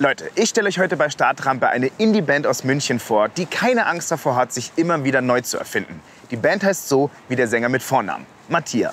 Leute, ich stelle euch heute bei Startrampe eine Indie-Band aus München vor, die keine Angst davor hat, sich immer wieder neu zu erfinden. Die Band heißt so wie der Sänger mit Vornamen, Mattia.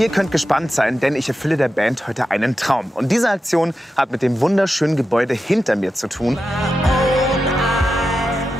Ihr könnt gespannt sein, denn ich erfülle der Band heute einen Traum. Und diese Aktion hat mit dem wunderschönen Gebäude hinter mir zu tun.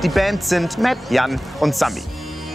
Die Band sind Matt, Jan und Sami.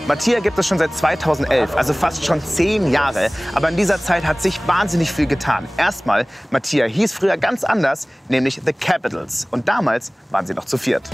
Mattia gibt es schon seit 2011, also fast schon zehn Jahre. Aber in dieser Zeit hat sich wahnsinnig viel getan. Erstmal, Mattia hieß früher ganz anders, nämlich The Capitals. Und damals waren sie noch zu viert.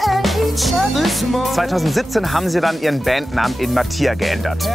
And we are engineering at each other's more. 2017 haben sie dann ihren Bandnamen in Mattia geändert.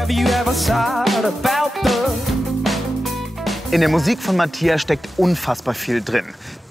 In der Musik von Mattia steckt unfassbar viel drin.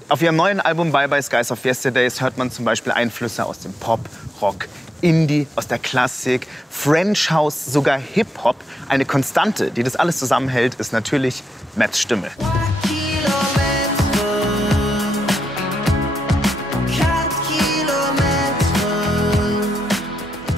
Auf ihrem neuen Album Bye Bye Skies of Yesterdays hört man zum Beispiel Einflüsse aus dem Pop, Rock, Indie, aus der Klassik, French House, sogar Hip-Hop. Eine Konstante, die das alles zusammenhält, ist natürlich Matts Stimme.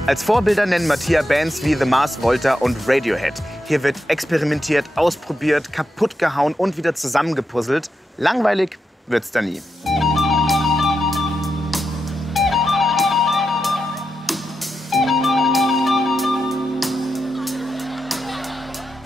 Als Vorbilder nennen Mattia Bands wie The Mars Volta und Radiohead. Hier wird experimentiert, ausprobiert, kaputt gehauen und wieder zusammengepuzzelt. Langweilig wird's da nie.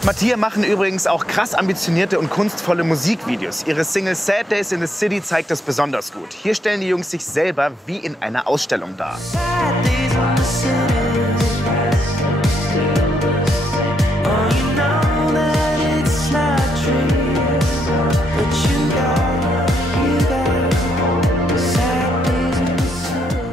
Mattia machen übrigens auch krass ambitionierte und kunstvolle Musikvideos. Ihre Single Sad Days in the City zeigt das besonders gut. Hier stellen die Jungs sich selber wie in einer Ausstellung dar.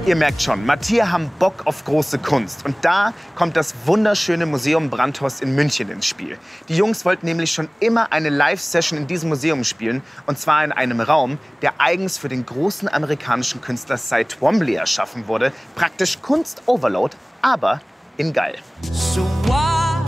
Ihr merkt schon, Mattia haben Bock auf große Kunst. Und da kommt das wunderschöne Museum Brandhorst in München ins Spiel. Die Jungs wollten nämlich schon immer eine Live-Session in diesem Museum spielen. Und zwar in einem Raum, der eigens für den großen amerikanischen Künstler Cy Twombly erschaffen wurde. Praktisch Kunst-Overload, aber in geil. So what,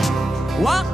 what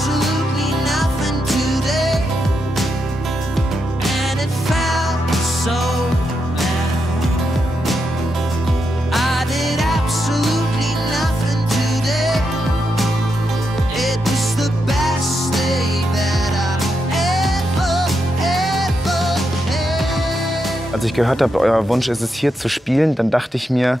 Als ich gehört habe, euer Wunsch ist es hier zu spielen, dann dachte ich mir,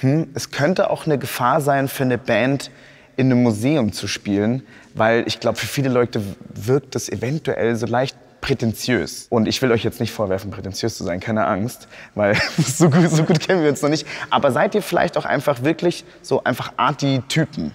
hm, es könnte auch eine Gefahr sein für eine Band in einem Museum zu spielen, weil ich glaube, für viele Leute wirkt das eventuell so leicht prätentiös. Und ich will euch jetzt nicht vorwerfen, prätentiös zu sein, keine Angst, weil so gut, so gut kennen wir uns noch nicht. Aber seid ihr vielleicht auch einfach wirklich so einfach Arti-Typen?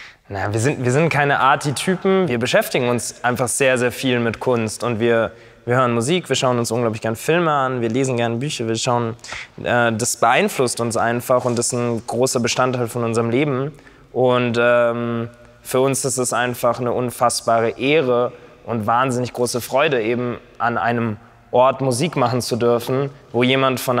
Na, wir sind, wir sind keine Arty-Typen. Wir beschäftigen uns einfach sehr, sehr viel mit Kunst. Und wir, wir hören Musik, wir schauen uns unglaublich gern Filme an, wir lesen gerne Bücher, wir schauen. Äh, das beeinflusst uns einfach und ist ein großer Bestandteil von unserem Leben. Und ähm, für uns ist es einfach eine unfassbare Ehre und wahnsinnig große Freude, eben an einem Ort Musik machen zu dürfen, wo jemand von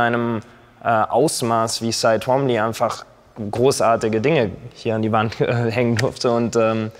einem äh, Ausmaß wie Cy Twombly einfach großartige Dinge hier an die Wand äh, hängen durfte. Und, ähm,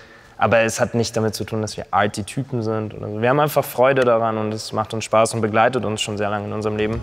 aber es hat nicht damit zu tun, dass wir Arty-Typen sind. Oder so. Wir haben einfach Freude daran und es macht uns Spaß und begleitet uns schon sehr lange in unserem Leben.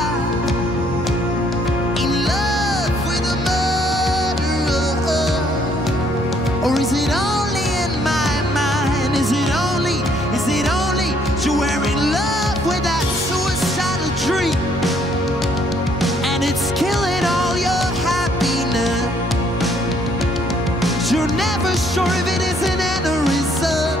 You're never sure if it is an aneurysm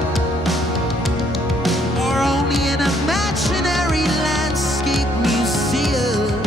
or only an imaginary landscape museum.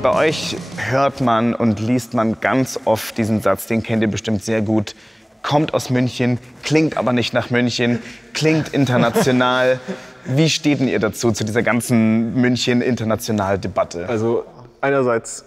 Bei euch hört man und liest man ganz oft diesen Satz, den kennt ihr bestimmt sehr gut. Kommt aus München, klingt aber nicht nach München, klingt international. Wie steht denn ihr dazu, zu dieser ganzen München-International-Debatte? Also einerseits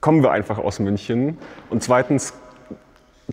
kommen wir einfach aus München und zweitens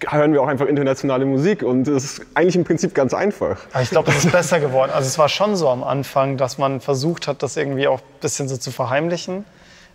hören wir auch einfach internationale Musik und es ist eigentlich im Prinzip ganz einfach. Aber ich glaube, es ist besser geworden. Also es war schon so am Anfang, dass man versucht hat, das irgendwie auch ein bisschen so zu verheimlichen.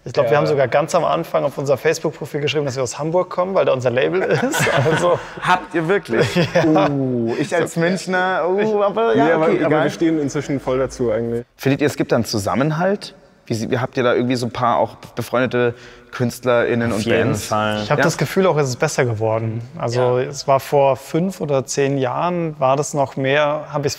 Ich glaube, wir haben sogar ganz am Anfang auf unser Facebook-Profil geschrieben, dass wir aus Hamburg kommen, weil da unser Label ist. Also, Habt ihr wirklich? Uh, ich als Münchner, uh, aber ja, Nee, okay, aber, aber egal. wir stehen inzwischen voll dazu eigentlich. Findet ihr, es gibt einen Zusammenhalt? Wie, habt ihr da irgendwie so ein paar auch befreundete KünstlerInnen und Auf jeden Bands? Fall. ich habe Ja. das Gefühl auch, es ist besser geworden. Also es war vor fünf oder zehn Jahren, war das noch mehr, habe ich es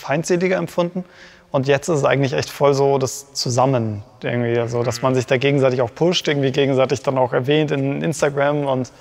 feindseliger empfunden. Und jetzt ist es eigentlich echt voll so das Zusammen, irgendwie, also, dass man sich da gegenseitig auch pusht, irgendwie gegenseitig dann auch erwähnt in Instagram und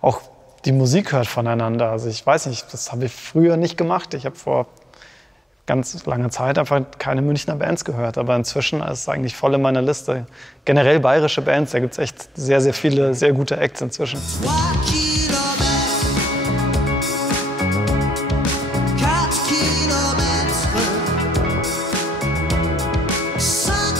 auch die Musik hört voneinander. Also ich weiß nicht, das habe ich früher nicht gemacht. Ich habe vor ganz langer Zeit einfach keine Münchner Bands gehört, aber inzwischen ist es eigentlich voll in meiner Liste. Generell bayerische Bands, da gibt es echt sehr, sehr viele sehr gute Acts inzwischen.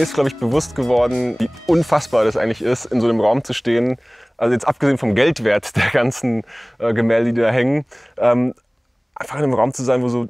Mir ist, glaube ich, bewusst geworden, wie unfassbar das eigentlich ist, in so einem Raum zu stehen. Also jetzt abgesehen vom Geldwert der ganzen äh, Gemälde, die da hängen, ähm, einfach in einem Raum zu sein, wo so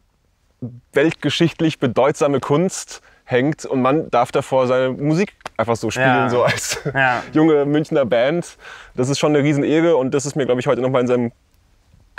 weltgeschichtlich bedeutsame Kunst hängt und man darf davor seine Musik einfach so spielen, Ja. so als Ja. junge Münchner Band. Das ist schon eine Riesenehre und das ist mir, glaube ich, heute nochmal in seinem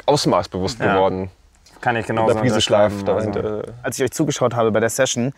Ausmaß bewusst Ja. geworden. Kann ich Prise Schlaf unterschreiben. Also. Als ich euch zugeschaut habe bei der Session,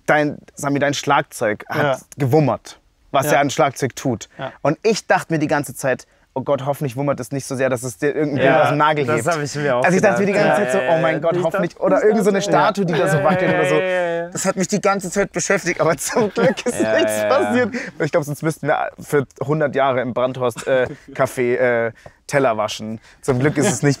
dein, Sami, dein Schlagzeug hat Ja. gewummert, was ja. Ja. ein Schlagzeug tut. Ja. Und ich dachte mir die ganze Zeit, oh Gott, hoffentlich wummert es nicht so sehr, dass es dir irgendein Ja, aus dem Nagel das hebt. hab ich mir auch Also ich dachte mir die ganze. Zeit so, oh mein ja, Gott, ich hoffentlich. dachte- Oder irgend so eine Statue, die da so wackelt oder so. ja, ja, ja. Das hat mich die ganze Zeit beschäftigt, aber zum Glück ist Ja, nichts ja, ja. passiert. Und Ich glaube, sonst müssten wir für 100 Jahre im Brandhorst äh, Café äh, Teller waschen. Zum Glück ist es nicht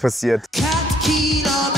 passiert. 4 kilomètres.